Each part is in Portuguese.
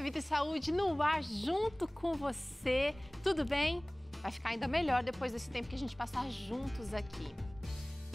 Vida e Saúde no ar junto com você. Tudo bem? Vai ficar ainda melhor depois desse tempo que a gente passar juntos aqui.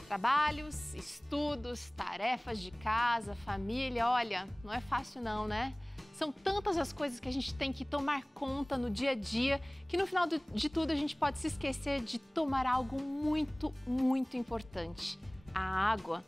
Trabalhos, estudos, tarefas de casa, família, olha, não é fácil não, né? São tantas as coisas que a gente tem que tomar conta no dia a dia que no final de tudo a gente pode se esquecer de tomar algo muito, muito importante: a água.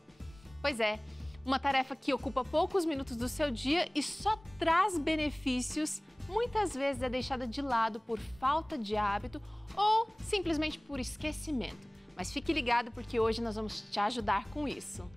Pois é, uma tarefa que ocupa poucos minutos do seu dia e só traz benefícios, muitas vezes é deixada de lado por falta de hábito ou simplesmente por esquecimento. Mas fique ligado porque hoje nós vamos te ajudar com isso.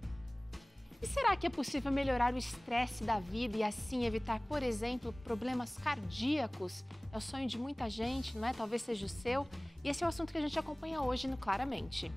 E será que é possível melhorar o estresse da vida e assim evitar, por exemplo, problemas cardíacos? É o sonho de muita gente, não é? Talvez seja o seu. E esse é o assunto que a gente acompanha hoje no Claramente.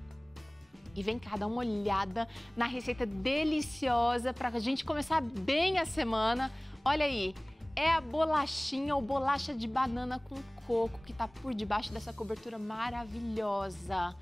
E vem cá dar uma olhada na receita deliciosa para a gente começar bem a semana. Olha aí, é a bolachinha ou bolacha de banana com coco que está por debaixo dessa cobertura maravilhosa.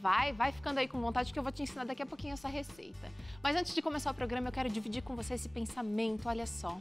Vai, vai ficando aí com vontade que eu vou te ensinar daqui a pouquinho essa receita. Mas antes de começar o programa, eu quero dividir com você esse pensamento, olha só.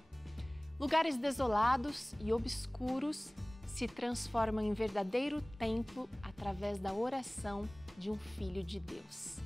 Lugares desolados e obscuros se transformam em verdadeiro templo através da oração de um filho de Deus.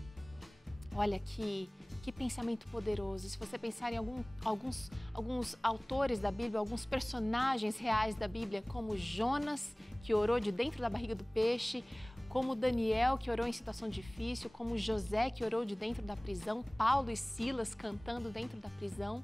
Olha que, que pensamento poderoso. Se você pensar em algum, alguns, alguns autores da Bíblia, alguns personagens reais da Bíblia, como Jonas, que orou de dentro da barriga do peixe, como Daniel, que orou em situação difícil, como José, que orou de dentro da prisão, Paulo e Silas cantando dentro da prisão.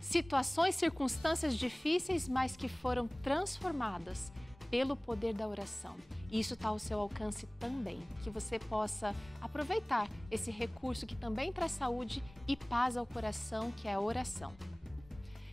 Situações, circunstâncias difíceis, mas que foram transformadas pelo poder da oração. E isso está ao seu alcance também, que você possa aproveitar esse recurso que também traz saúde e paz ao coração, que é a oração.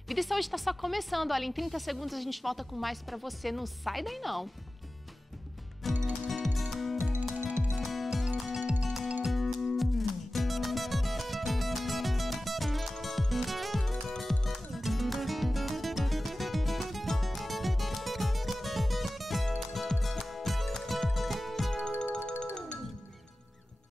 Vida e Saúde está só começando, olha, em 30 segundos a gente volta com mais para você, não sai daí não.